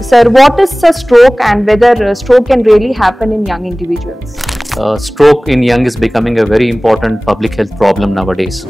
Sir, what is a stroke and whether uh, stroke can really happen in young individuals? Uh, stroke in young is becoming a very important public health problem nowadays.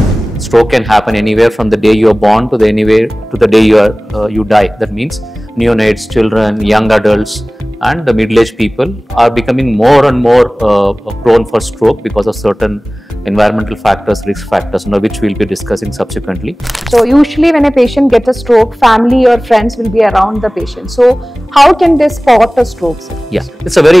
Stroke can happen anywhere from the day you are born to the anywhere to the day you are uh, you die. That means neonates, children, young adults, and the middle-aged people are becoming more and more uh, prone for stroke because of certain environmental factors, risk factors, you know, which we'll be discussing subsequently. So, usually when a patient gets a stroke, family or friends will be around the patient. So, how can they spot a stroke? Yeah, it's a very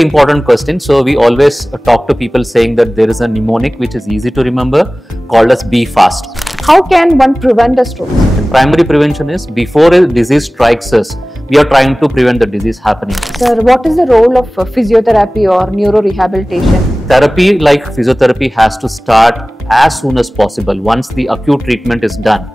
important question. So, we always uh, talk to people saying that there is a mnemonic which is easy to remember called as Be Fast. How can one prevent a stroke? Primary prevention is before a disease strikes us, we are trying to prevent the disease happening. Sir, what is the role of uh, physiotherapy or neurorehabilitation? Therapy like physiotherapy has to start as soon as possible once the acute treatment is done.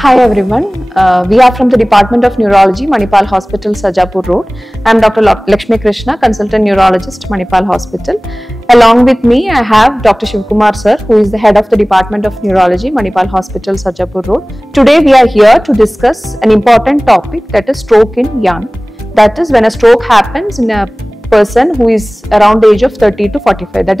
Hi everyone, uh, we are from the Department of Neurology, Manipal Hospital, Sarjapur Road. I am Dr. Lakshmi Krishna, Consultant Neurologist, Manipal Hospital. Along with me, I have Dr. Shivkumar sir, who is the head of the Department of Neurology, Manipal Hospital, Sarjapur Road. Today we are here to discuss an important topic that is stroke in young. That is when a stroke happens in a person who is around the age of 30 to 45 that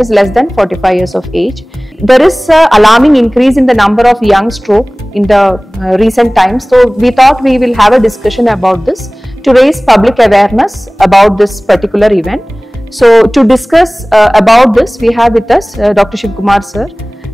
is less than 45 years of age. There is alarming increase in the number of young stroke in the uh, recent times. So we thought we will have a discussion about this to raise public awareness about this particular event. So to discuss uh, about this we have with us uh, dr shiv kumar sir.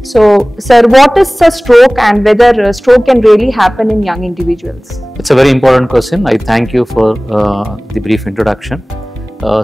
So, sir, what is a stroke and whether stroke can really happen in young individuals? It's a very important question. I thank you for uh, the brief introduction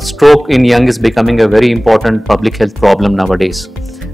stroke in young is becoming a very important public health problem nowadays.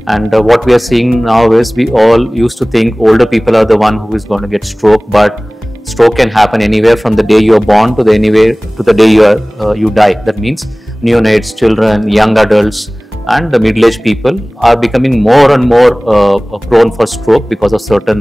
And uh, what we are seeing now is we all used to think older people are the one who is going to get stroke, but stroke can happen anywhere from the day you are born to the anywhere to the day you are uh, you die. That means neonates, children, young adults, and the middle-aged people are becoming more and more uh, prone for stroke because of certain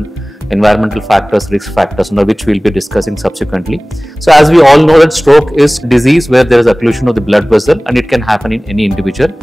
environmental factors, risk factors, you know, which we'll be discussing subsequently. So as we all know that stroke is disease where there is occlusion of the blood vessel and it can happen in any individual.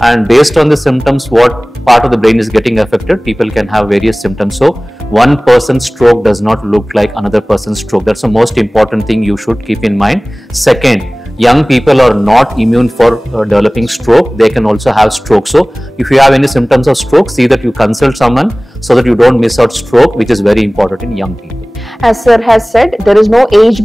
And based on the symptoms, what part of the brain is getting affected, people can have various symptoms. So one person's stroke does not look like another person's stroke. That's the most important thing you should keep in mind. Second, young people are not immune for uh, developing stroke they can also have stroke so if you have any symptoms of stroke see that you consult someone so that you don't miss out stroke which is very important in young people. As sir has said there is no age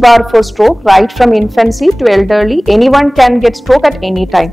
bar for stroke right from infancy to elderly. Anyone can get stroke at any time.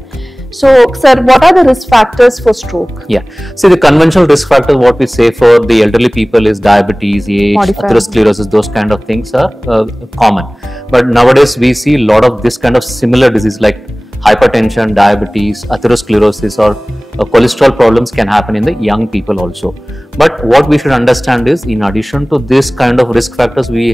So, sir, what are the risk factors for stroke? Yeah, see, the conventional risk factors, what we say for the elderly people is diabetes, age, atherosclerosis, those kind of things are uh, common. But nowadays, we see a lot of this kind of similar disease like hypertension, diabetes, atherosclerosis, or uh, cholesterol problems can happen in the young people also. But what we should understand is, in addition to this kind of risk factors, we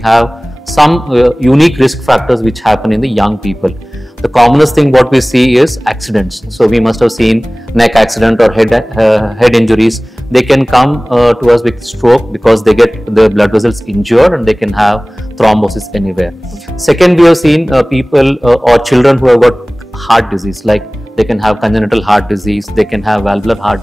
have some uh, unique risk factors which happen in the young people the commonest thing what we see is accidents. So we must have seen neck accident or head uh, head injuries. They can come uh, to us with stroke because they get the blood vessels injured and they can have thrombosis anywhere. Second, we have seen uh, people uh, or children who have got heart disease like they can have congenital heart disease, they can have valvular heart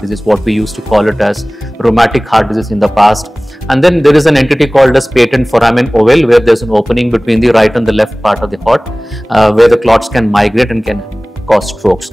disease, what we used to call it as rheumatic heart disease in the past and then there is an entity called as patent foramen ovale where there's an opening between the right and the left part of the heart uh, where the clots can migrate and can cause strokes.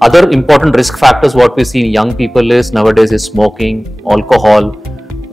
Other important risk factors what we see in young people is nowadays is smoking, alcohol,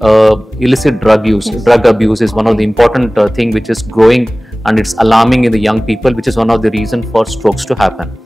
uh, illicit drug use, yes. drug abuse is one of the important uh, thing which is growing and it's alarming in the young people which is one of the reason for strokes to happen.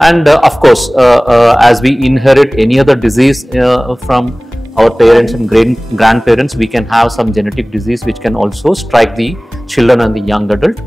And uh, of course, uh, uh, as we inherit any other disease uh, from our parents and grandparents, we can have some genetic disease which can also strike the children and the young adult.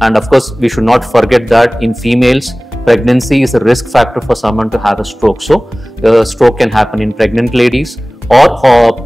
And of course, we should not forget that in females, pregnancy is a risk factor for someone to have a stroke. So, uh, stroke can happen in pregnant ladies or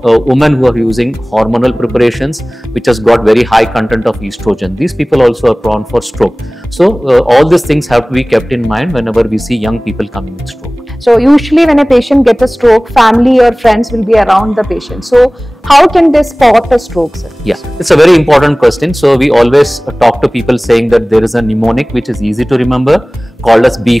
uh, women who are using hormonal preparations which has got very high content of estrogen. These people also are prone for stroke. So, uh, all these things have to be kept in mind whenever we see young people coming with stroke. So usually when a patient gets a stroke, family or friends will be around the patient. So how can they spot a stroke, sir? Yeah, it's a very important question. So we always talk to people saying that there is a mnemonic which is easy to remember called as Be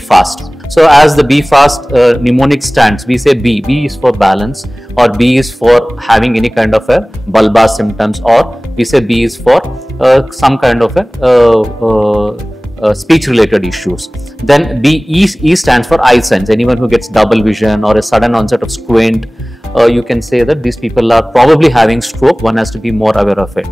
Fast. So as the B fast uh, mnemonic stands, we say B. B is for balance, or B is for having any kind of a bulbar symptoms, or we say B is for uh, some kind of a uh, uh, uh, speech related issues. Then B E, e stands for eye sense. Anyone who gets double vision or a sudden onset of squint, uh, you can say that these people are probably having stroke. One has to be more aware of it.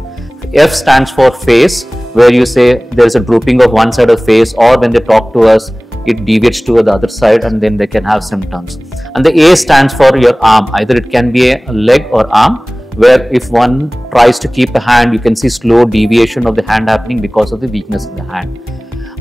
F stands for face, where you say there is a drooping of one side of face, or when they talk to us, it deviates to the other side, and then they can have symptoms. And the A stands for your arm. Either it can be a leg or arm, where if one tries to keep a hand, you can see slow deviation of the hand happening because of the weakness in the hand.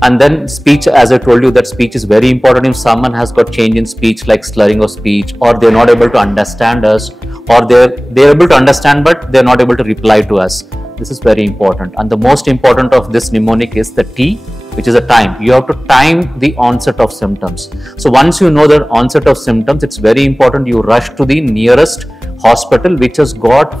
And then speech, as I told you, that speech is very important. If someone has got change in speech, like slurring of speech, or they're not able to understand us, or they're they're able to understand but they're not able to reply to us this is very important. And the most important of this mnemonic is the T, which is a time. You have to time the onset of symptoms. So once you know the onset of symptoms, it's very important you rush to the nearest hospital which has got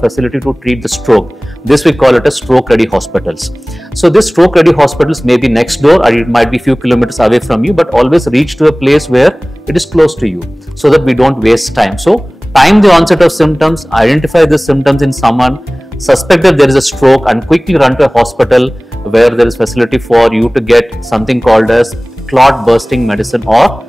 facility to treat the stroke. This we call it as stroke ready hospitals. So this stroke ready hospitals may be next door or it might be few kilometers away from you, but always reach to a place where it is close to you so that we don't waste time. So time the onset of symptoms, identify the symptoms in someone suspect that there is a stroke and quickly run to a hospital where there is facility for you to get something called as clot bursting medicine or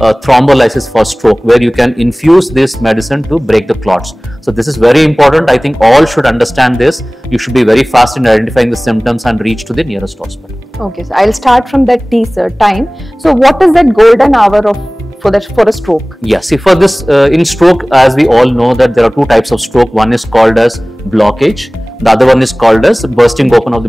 uh, thrombolysis for stroke where you can infuse this medicine to break the clots. So this is very important. I think all should understand this. You should be very fast in identifying the symptoms and reach to the nearest hospital. Okay so i'll start from that t sir time. So what is that golden hour of for that for a stroke? Yeah see for this uh, in stroke as we all know that there are two types of stroke. One is called as blockage the other one is called as bursting open of the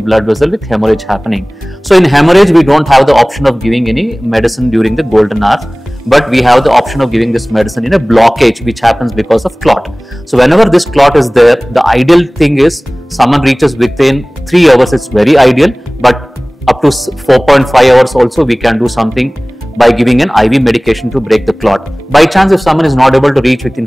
blood vessel with hemorrhage happening. So in hemorrhage we don't have the option of giving any medicine during the golden hour but we have the option of giving this medicine in a blockage which happens because of clot. So whenever this clot is there the ideal thing is someone reaches within 3 hours it's very ideal but up to 4.5 hours also we can do something by giving an IV medication to break the clot. By chance, if someone is not able to reach within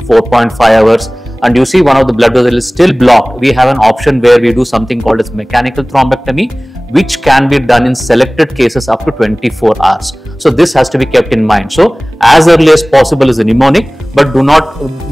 4.5 hours and you see one of the blood vessels is still blocked, we have an option where we do something called as mechanical thrombectomy, which can be done in selected cases up to 24 hours. So this has to be kept in mind. So as early as possible is a mnemonic, but do not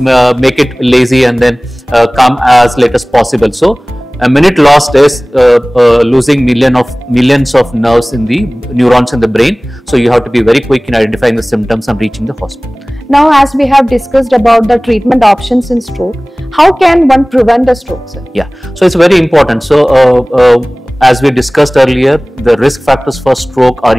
uh, make it lazy and then uh, come as late as possible. So a minute lost is uh, uh, losing million of millions of nerves in the neurons in the brain. So you have to be very quick in identifying the symptoms and reaching the hospital. Now, as we have discussed about the treatment options in stroke, how can one prevent the stroke, sir? Yeah, so it's very important. So uh, uh as we discussed earlier, the risk factors for stroke are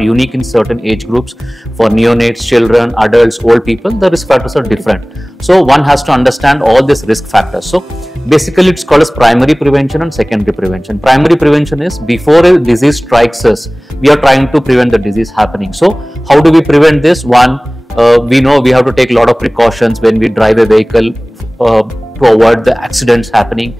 unique in certain age groups. For neonates, children, adults, old people, the risk factors are different. So one has to understand all these risk factors. So basically it's called as primary prevention and secondary prevention. Primary prevention is before a disease strikes us, we are trying to prevent the disease happening. So how do we prevent this? One, uh, we know we have to take a lot of precautions when we drive a vehicle uh, to avoid the accidents happening.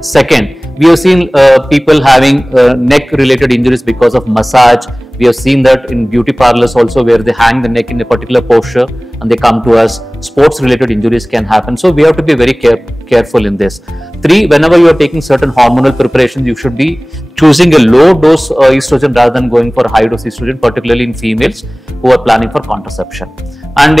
Second, we have seen uh, people having uh, neck related injuries because of massage. We have seen that in beauty parlors also where they hang the neck in a particular posture and they come to us. Sports related injuries can happen. So we have to be very care careful in this. Three, whenever you are taking certain hormonal preparations, you should be choosing a low dose uh, estrogen rather than going for high dose estrogen, particularly in females who are planning for contraception. And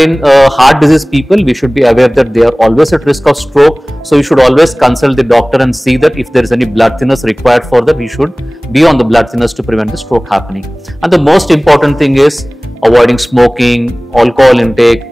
in uh, heart disease people, we should be aware that they are always at risk of stroke. So you should always consult the doctor and see that if there is any blood thinners required for that, we should be on the blood thinners to prevent the stroke happening. And the most important thing is avoiding smoking, alcohol intake,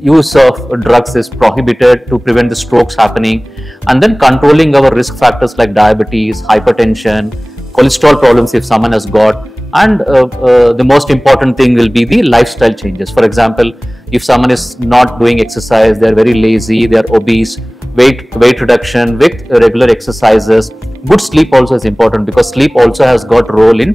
use of drugs is prohibited to prevent the strokes happening. And then controlling our risk factors like diabetes hypertension cholesterol problems if someone has got. And uh, uh, the most important thing will be the lifestyle changes. For example if someone is not doing exercise they're very lazy they're obese weight weight reduction with regular exercises. Good sleep also is important because sleep also has got role in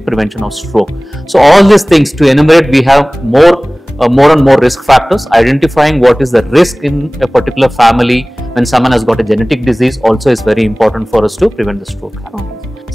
prevention of stroke. So all these things to enumerate we have more uh, more and more risk factors. Identifying what is the risk in a particular family when someone has got a genetic disease also is very important for us to prevent the stroke.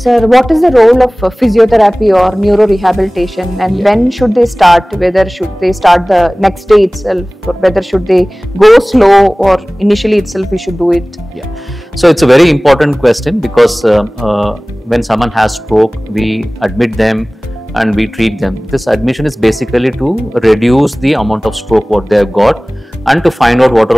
Sir, what is the role of uh, physiotherapy or neurorehabilitation and yeah. when should they start? Whether should they start the next day itself or whether should they go slow or initially itself we should do it? Yeah. So it's a very important question because uh, uh, when someone has stroke, we admit them and we treat them. This admission is basically to reduce the amount of stroke what they have got and to find out what are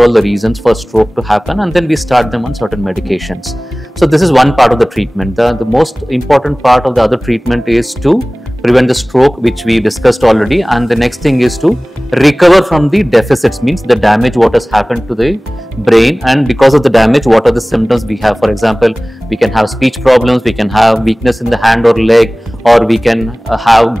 all the reasons for stroke to happen and then we start them on certain medications. So this is one part of the treatment. The, the most important part of the other treatment is to prevent the stroke which we discussed already. And the next thing is to recover from the deficits means the damage what has happened to the brain. And because of the damage what are the symptoms we have? For example we can have speech problems we can have weakness in the hand or leg or we can uh, have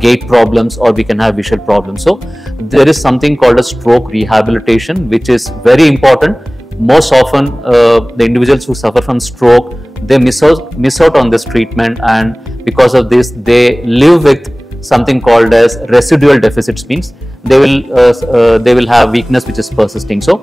gait problems or we can have visual problems. So there is something called a stroke rehabilitation which is very important most often uh, the individuals who suffer from stroke they miss out, miss out on this treatment and because of this they live with something called as residual deficits means they will uh, uh, they will have weakness which is persisting. So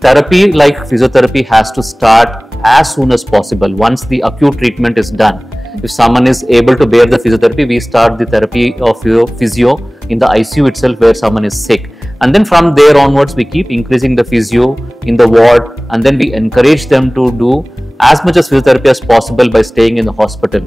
therapy like physiotherapy has to start as soon as possible. Once the acute treatment is done if someone is able to bear the physiotherapy we start the therapy of physio in the icu itself where someone is sick and then from there onwards we keep increasing the physio in the ward and then we encourage them to do as much as physiotherapy as possible by staying in the hospital.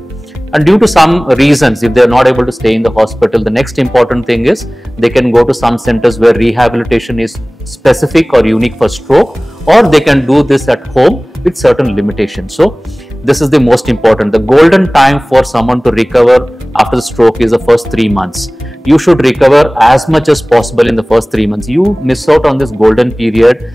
And due to some reasons if they are not able to stay in the hospital the next important thing is they can go to some centers where rehabilitation is specific or unique for stroke or they can do this at home with certain limitations. So this is the most important. The golden time for someone to recover after the stroke is the first 3 months you should recover as much as possible in the first 3 months. You miss out on this golden period.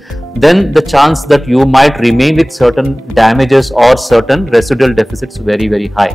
Then the chance that you might remain with certain damages or certain residual deficits very very high.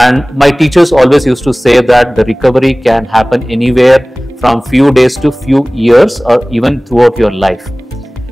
And my teachers always used to say that the recovery can happen anywhere from few days to few years or even throughout your life.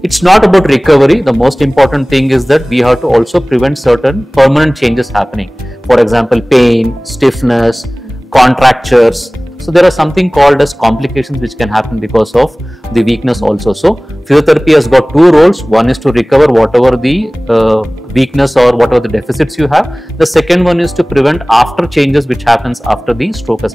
It's not about recovery. The most important thing is that we have to also prevent certain permanent changes happening. For example pain stiffness contractures so there are something called as complications which can happen because of the weakness also. So physiotherapy has got two roles. One is to recover whatever the uh, weakness or whatever the deficits you have. The second one is to prevent after changes which happens after the stroke has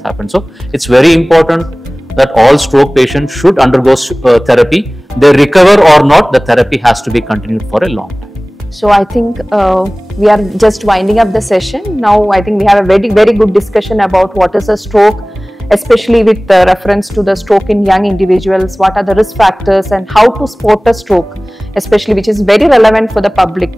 happened. So it's very important that all stroke patients should undergo uh, therapy. They recover or not, the therapy has to be continued for a long time. So I think uh, we are just winding up the session. Now I think we have a very very good discussion about what is a stroke especially with uh, reference to the stroke in young individuals, what are the risk factors and how to spot a stroke, especially which is very relevant for the public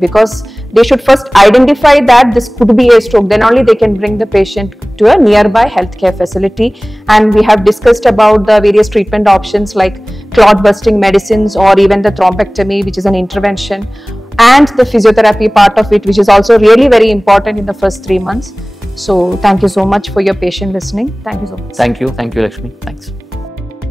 because they should first identify that this could be a stroke, then only they can bring the patient to a nearby healthcare facility. And we have discussed about the various treatment options like clot busting medicines or even the thrombectomy, which is an intervention and the physiotherapy part of it, which is also really very important in the first three months. So thank you so much for your patient listening. Thank you so much. Thank you. Thank you, Lakshmi. Thanks.